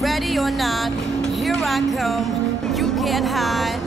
ready or not, here I come. You can't hide.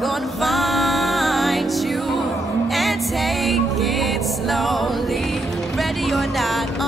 Gonna find you and take it slowly. Ready or not.